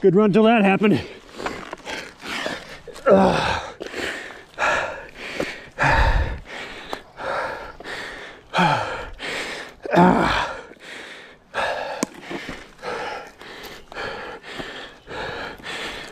Good run till that happened.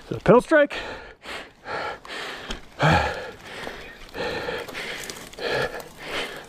So pedal strike.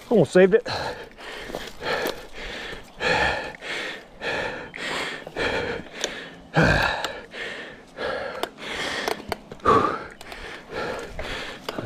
Almost saved it.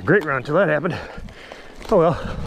Great run until that happened. Oh well.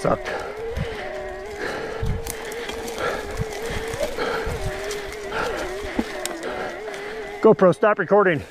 Sucked. GoPro, stop recording.